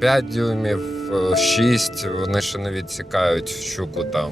Коротше, 5 дюймів, 6, вони ще не відсікають щуку там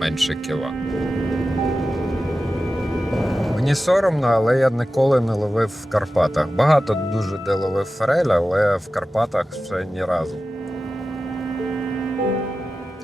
менше кіла. Мені соромно, але я ніколи не ловив в Карпатах. Багато дуже де ловив форель, але в Карпатах ще ні разу.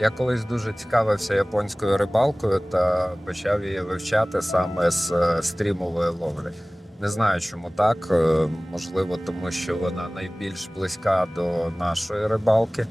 Я колись дуже цікавився японською рибалкою та почав її вивчати саме з е, стрімової ловлі. Не знаю, чому так. Е, Можливо, тому що вона найбільш близька до нашої рибалки.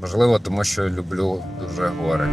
Можливо, тому що люблю дуже гори.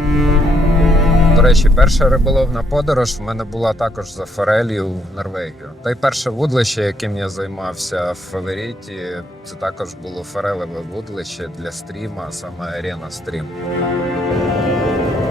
До речі, перша риболовна подорож в мене була також за форелью в Норвегію. Та й перше вудлище, яким я займався в фаворіті, це також було форелеве вудлище для стріма, саме Arena Stream.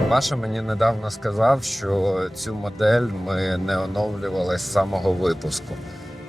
Паша мені недавно сказав, що цю модель ми не оновлювали з самого випуску.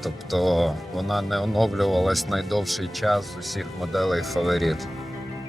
Тобто вона не оновлювалась найдовший час з усіх моделей фаворит.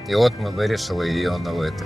І от ми вирішили її оновити.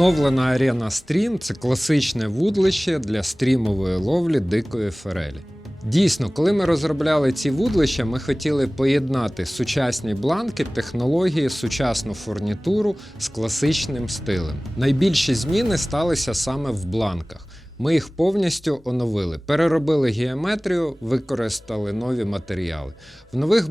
Оновлена арена Stream це класичне вудлище для стрімової ловлі дикої форелі. Дійсно, коли ми розробляли ці вудлища, ми хотіли поєднати сучасні бланки, технології, сучасну фурнітуру з класичним стилем. Найбільші зміни сталися саме в бланках. Ми їх повністю оновили, переробили геометрію, використали нові матеріали. В нових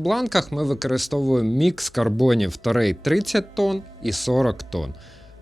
бланках ми використовуємо мікс карбонів Торей 30 тонн і 40 тонн.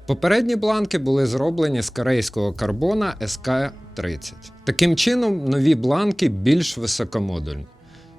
Попередні бланки були зроблені з корейського карбона SK30. Таким чином, нові бланки більш високомодульні.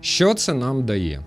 Що це нам дає?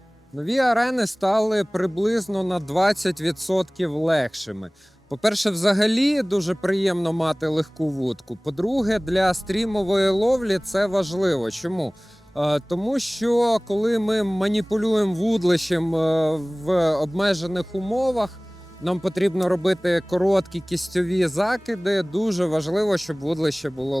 Нові арени стали приблизно на 20% легшими. По-перше, взагалі дуже приємно мати легку вудку. По-друге, для стрімової ловлі це важливо. Чому? Е, Тому що коли ми маніпулюємо вудлищем е, в обмежених умовах, нам потрібно робити короткі кістьові закиди. Дуже важливо, щоб вудлище було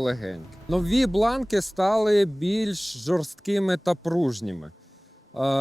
легеньке. Нові бланки стали більш жорсткими та пружніми.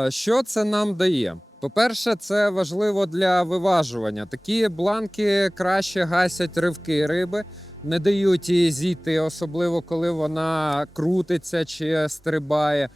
Що це нам дає? По-перше, це важливо для виважування. Такі бланки краще гасять ривки риби, не дають їй зійти, особливо коли вона крутиться чи стрибає.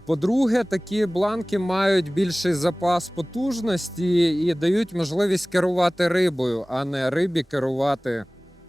По-друге, такі бланки мають більший запас потужності і дають можливість керувати рибою, а не рибі керувати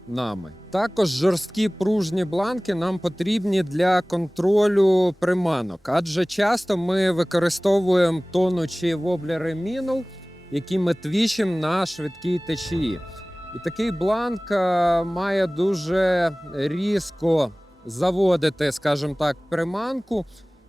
нами. Також жорсткі пружні бланки нам потрібні для контролю приманок, адже часто ми використовуємо тонучі воблери мінул, які ми твічимо на швидкій течії. І такий бланк е, має дуже різко заводити, скажімо так, приманку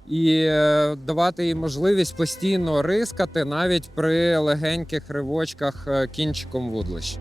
і е, давати їй можливість постійно рискати навіть при легеньких ривочках е, кінчиком вудлища.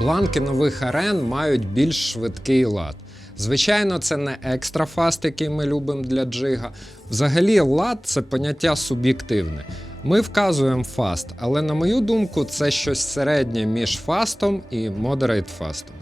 Бланки нових арен мають більш швидкий лад. Звичайно, це не екстра фаст, який ми любимо для джига. Взагалі, лад це поняття суб'єктивне. Ми вказуємо фаст, але на мою думку, це щось середнє між фастом і модерейт фастом.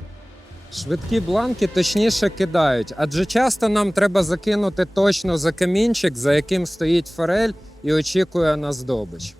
Швидкі бланки точніше кидають, адже часто нам треба закинути точно за камінчик, за яким стоїть форель і очікує на здобич.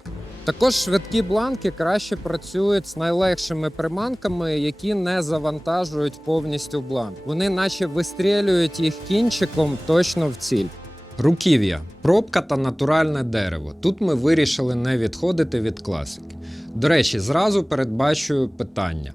Також швидкі бланки краще працюють з найлегшими приманками, які не завантажують повністю бланк. Вони наче вистрілюють їх кінчиком точно в ціль. Руків'я, пробка та натуральне дерево. Тут ми вирішили не відходити від класики. До речі, зразу передбачую питання.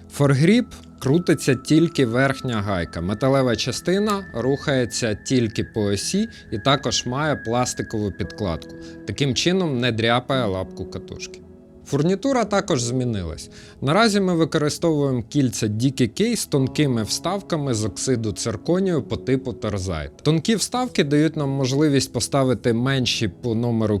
Форгріп крутиться тільки верхня гайка. Металева частина рухається тільки по осі і також має пластикову підкладку. Таким чином не дряпає лапку катушки. Фурнітура також змінилась. Наразі ми використовуємо кільця DKK з тонкими вставками з оксиду цирконію по типу Торзайт. Тонкі вставки дають нам можливість поставити менші по номеру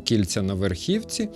кільця на верхівці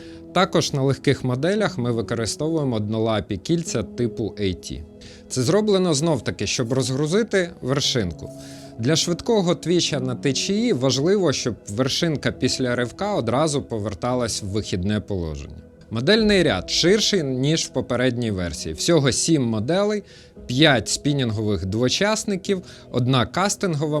Також на легких моделях ми використовуємо однолапі кільця типу AT. Це зроблено знов-таки, щоб розгрузити вершинку. Для швидкого твіча на течії важливо, щоб вершинка після ривка одразу поверталась в вихідне положення. Модельний ряд ширший, ніж в попередній версії. Всього 7 моделей, 5 спінінгових двочасників, одна кастингова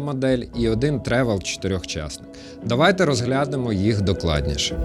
модель і один тревел чотирьохчасник. Давайте розглянемо їх докладніше.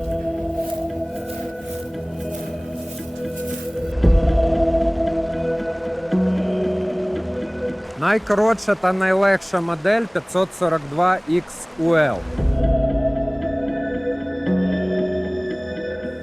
Найкоротша та найлегша модель 542XUL.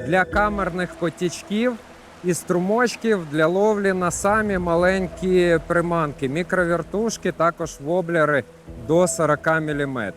Для камерних потічків і струмочків для ловлі на самі маленькі приманки, мікровертушки, також воблери до 40 мм.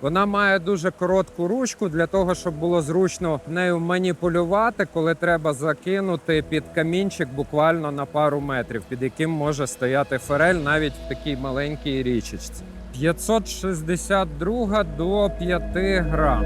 Вона має дуже коротку ручку для того, щоб було зручно нею маніпулювати, коли треба закинути під камінчик буквально на пару метрів, під яким може стояти форель навіть в такій маленькій річечці. 562 до 5 грам.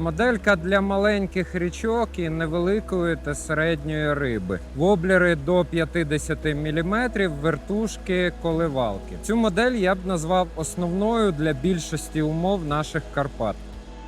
Моделька для маленьких річок і невеликої та середньої риби. Воблери до 50 мм, вертушки, коливалки. Цю модель я б назвав основною для більшості умов наших Карпат.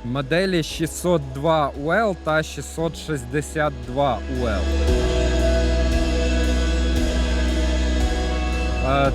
Моделі 602 UL та 662 UL.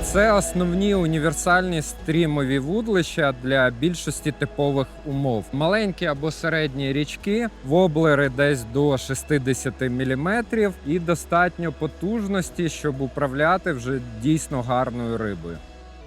Це основні універсальні стрімові вудлища для більшості типових умов. Маленькі або середні річки, воблери десь до 60 мм і достатньо потужності, щоб управляти вже дійсно гарною рибою.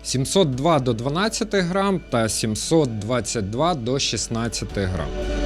702 до 12 грам та 722 до 16 грам.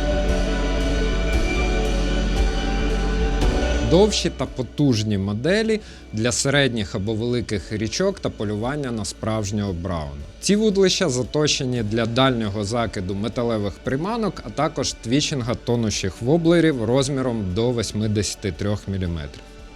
Довші та потужні моделі для середніх або великих річок та полювання на справжнього брауна. Ці вудлища заточені для дальнього закиду металевих приманок, а також твічинга тонущих воблерів розміром до 83 мм.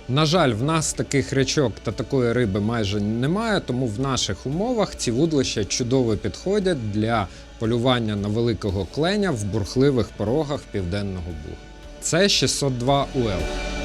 На жаль, в нас таких річок та такої риби майже немає, тому в наших умовах ці вудлища чудово підходять для полювання на великого кленя в бурхливих порогах південного бугу. Це 602 UL.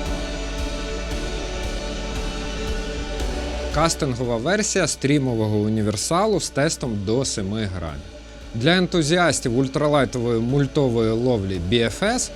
Кастингова версія стрімового універсалу з тестом до 7 грамів. Для ентузіастів ультралайтової мультової ловлі BFS,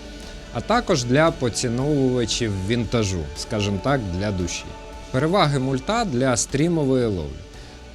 а також для поціновувачів вінтажу, скажімо так, для душі. Переваги мульта для стрімової ловлі.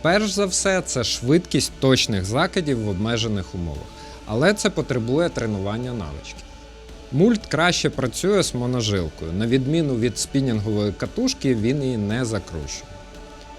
Перш за все, це швидкість точних закидів в обмежених умовах, але це потребує тренування навички. Мульт краще працює з моножилкою. На відміну від спінінгової катушки, він її не закручує.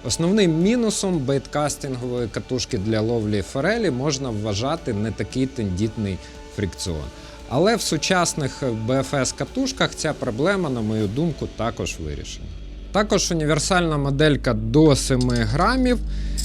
Основним мінусом бейткастингової катушки для ловлі форелі можна вважати не такий тендітний фрикціон. Але в сучасних BFS катушках ця проблема, на мою думку, також вирішена. Також універсальна моделька до 7 грамів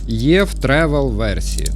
є в travel версії.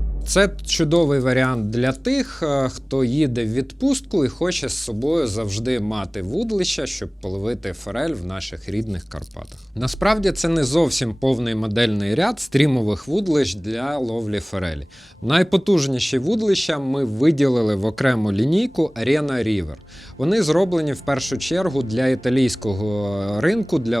Це чудовий варіант для тих, е, хто їде в відпустку і хоче з собою завжди мати вудлища, щоб половити форель в наших рідних Карпатах. Насправді це не зовсім повний модельний ряд стрімових вудлищ для ловлі форелі. Найпотужніші вудлища ми виділили в окрему лінійку Arena River. Вони зроблені в першу чергу для італійського ринку для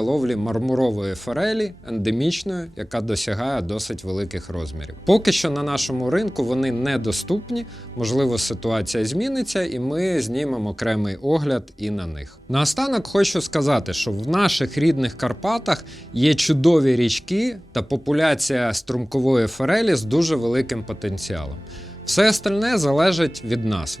ловлі мармурової форелі, ендемічної, яка досягає досить великих розмірів. Поки що на нашому ринку вони недоступні, можливо, ситуація зміниться, і ми знімемо окремий огляд і на них. Наостанок хочу сказати, що в наших рідних Карпатах є чудові річки та популяція струмкової форелі з дуже великим потенціалом. Все остальне залежить від нас,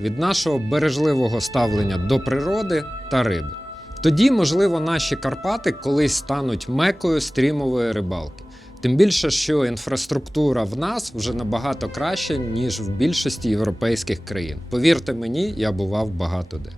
від нашого бережливого ставлення до природи та риби. Тоді, можливо, наші Карпати колись стануть мекою стрімової рибалки. Тим більше, що інфраструктура в нас вже набагато краще, ніж в більшості європейських країн. Повірте мені, я бував багато де.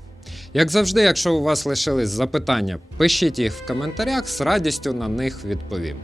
Як завжди, якщо у вас лишились запитання, пишіть їх в коментарях, з радістю на них відповім.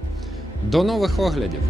До нових оглядів!